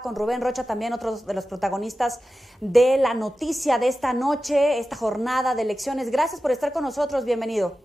Con Rubén Rocha, también otro de los protagonistas de la noticia de esta noche, esta jornada de elecciones. Gracias por estar con nosotros, bienvenido.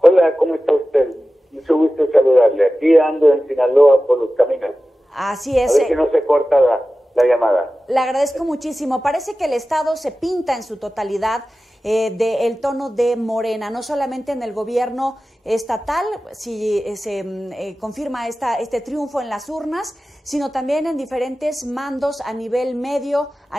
Hola, ¿cómo está usted? Mucho gusto saludarle. Aquí ando en Sinaloa por los caminos. Así es. A ver que no se corta la, la llamada. Le agradezco muchísimo. Parece que el Estado se pinta en su totalidad eh, del tono de Morena, no solamente en el gobierno estatal, si eh, se mm, eh, confirma esta, este triunfo en las urnas, sino también en diferentes mandos a nivel medio, a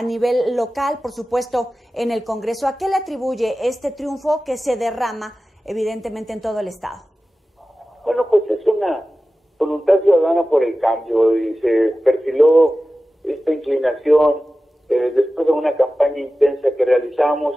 nivel local, por supuesto, en el Congreso. ¿A qué le atribuye este triunfo que se derrama, evidentemente, en todo el Estado? Bueno, pues es una voluntad ciudadana por el cambio y se perfiló esta inclinación después de una campaña intensa que realizamos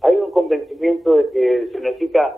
hay un convencimiento de que se necesita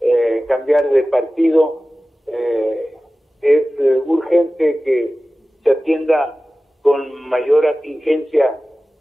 eh, cambiar de partido. Eh, es eh, urgente que se atienda con mayor atingencia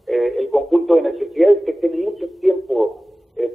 el conjunto de necesidades que tiene mucho tiempo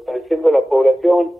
padeciendo la población.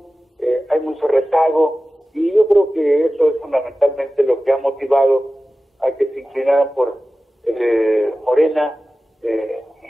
hay mucho rezago y yo creo que eso es fundamentalmente lo que ha motivado a que se inclinaran por Morena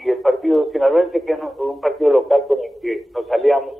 y el partido sinaloense, que es un partido local con el que nos aliamos.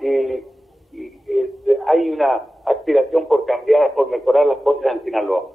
y este, hay una aspiración por cambiar, por mejorar las cosas en Sinaloa.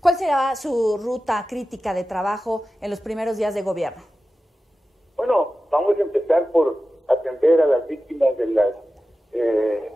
¿Cuál será su ruta crítica de trabajo en los primeros días de gobierno? Bueno, vamos a empezar por atender a las víctimas de las eh,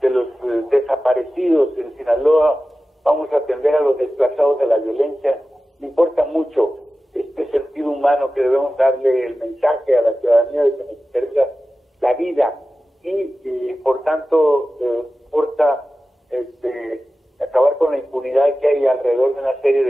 de los eh, desaparecidos en Sinaloa, vamos a atender a los desplazados de la violencia. Me importa mucho este sentido humano que debemos darle el mensaje a la ciudadanía de que nos interesa la vida y, por tanto eh, importa este, acabar con la impunidad que hay alrededor de una serie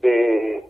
de,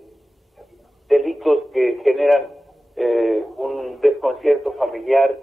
delitos que generan eh, un desconcierto familiar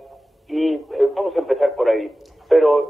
y eh, vamos a empezar por ahí. Pero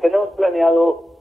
tenemos planeado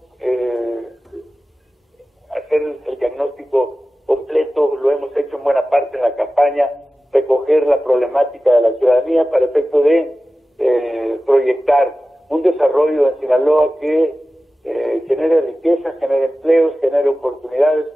hacer el diagnóstico completo, lo hemos hecho en buena parte en la campaña, recoger la problemática de la ciudadanía para efecto de eh, proyectar un desarrollo en Sinaloa que eh, genere riqueza, genere empleos, genere oportunidades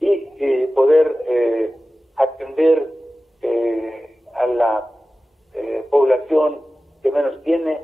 y eh, poder atender a la población que menos tiene,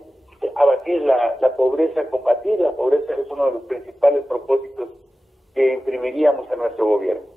abatir la, la pobreza, combatir la pobreza es uno de los principales propósitos que imprimiríamos a nuestro gobierno.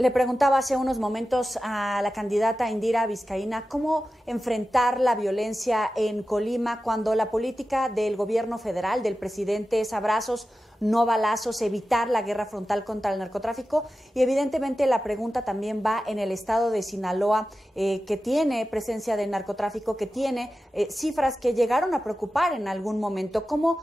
Le preguntaba hace unos momentos a la candidata Indira Vizcaína cómo enfrentar la violencia en Colima cuando la política del gobierno federal, del presidente es abrazos, no balazos, evitar la guerra frontal contra el narcotráfico. Y evidentemente la pregunta también va en el estado de Sinaloa, eh, que tiene presencia de narcotráfico, que tiene eh, cifras que llegaron a preocupar en algún momento. ¿Cómo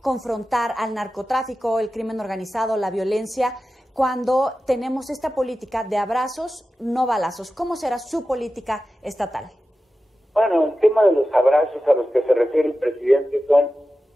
confrontar al narcotráfico, el crimen organizado, la violencia? Cuando tenemos esta política de abrazos, no balazos? ¿Cómo será su política estatal? Bueno, el tema de los abrazos a los que se refiere el presidente son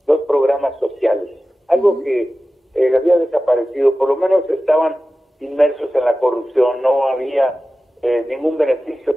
los programas sociales, algo que eh, había desaparecido, por lo menos estaban inmersos en la corrupción, no había eh, ningún beneficio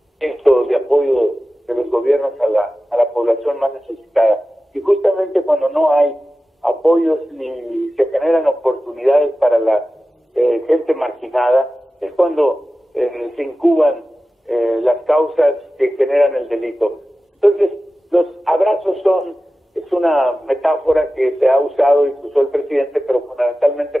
esto de apoyo de los gobiernos a la, a la población más necesitada. Y justamente cuando no hay apoyos ni se generan oportunidades para la eh, gente marginada, es cuando eh, se incuban eh, las causas que generan el delito. Entonces, los abrazos son, es una metáfora que se ha usado y usó el presidente, pero fundamentalmente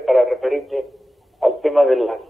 para referirse al tema de las,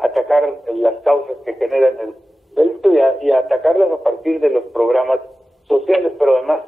atacar las causas que generan el delito y, y atacarlas a partir de los programas sociales, pero además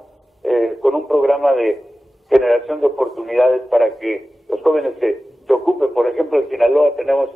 con un programa de generación de oportunidades para que los jóvenes se, ocupen. Por ejemplo, en Sinaloa tenemos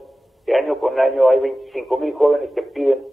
que año con año hay 25 mil jóvenes que piden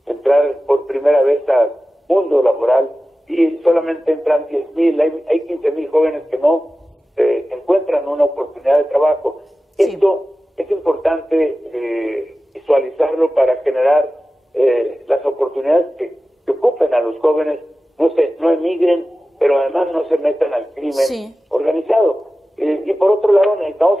entrar por primera vez al mundo laboral y solamente entran 10 mil, hay, hay 15 mil jóvenes que no eh, encuentran una oportunidad de trabajo. Esto es importante eh, visualizarlo para generar eh, las oportunidades que, ocupen a los jóvenes, no se no emigren pero además no se metan al crimen organizado. Eh, y por otro lado, necesitamos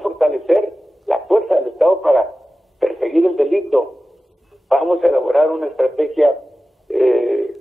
fortalecer la fuerza del Estado para perseguir el delito. Vamos a elaborar una estrategia eh,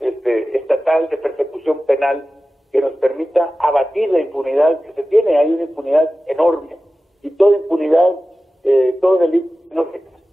este, estatal de persecución penal que nos permita abatir la impunidad que se tiene. Hay una impunidad enorme y toda impunidad, eh, todo delito no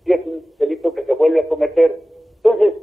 es un delito que se vuelve a cometer. Entonces,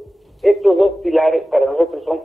estos dos pilares para nosotros son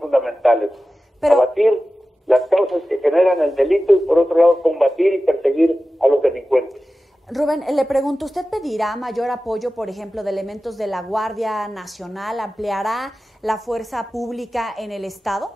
Abatir las causas que generan el delito y por otro lado combatir y perseguir a los delincuentes. Rubén, le pregunto, ¿usted pedirá mayor apoyo, por ejemplo, de elementos de la Guardia Nacional? ¿Ampliará la fuerza pública en el Estado?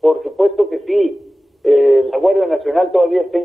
Por supuesto que sí. Eh, la Guardia Nacional todavía está,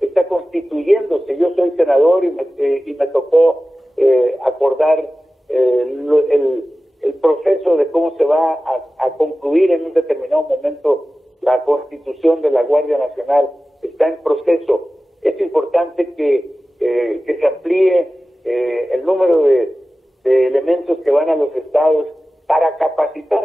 está, constituyéndose. Yo soy senador y me, eh, y me tocó eh, acordar el, el, proceso de cómo se va a, concluir en un determinado momento la constitución de la Guardia Nacional. Está en proceso. Es importante que eh, se amplíe eh, el número de, elementos que van a los estados para capacitar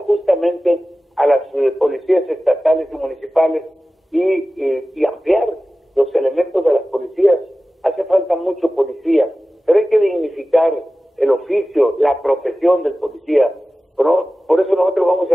justamente a las eh, policías estatales y municipales y, ampliar los elementos de las policías. Hace falta mucho policía, pero hay que dignificar el oficio, la profesión del policía. Por, eso nosotros vamos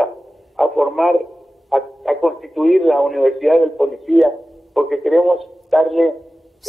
a, formar, a, a, constituir la Universidad del Policía, porque queremos darle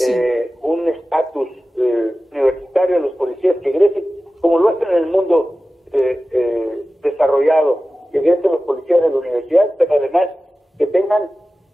eh, un estatus eh, universitario a los policías que egresen, como lo hacen en el mundo eh, desarrollado, que egresen los policías de la universidad, pero además que tengan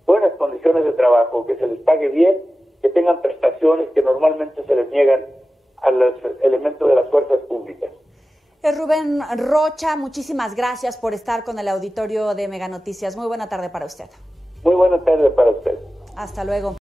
buenas condiciones de trabajo, que se les pague bien, que tengan prestaciones que normalmente se les niegan a los elementos de las fuerzas públicas. Rubén Rocha, muchísimas gracias por estar con el auditorio de Mega Noticias. Muy buena tarde para usted. Muy buena tarde para usted. Hasta luego.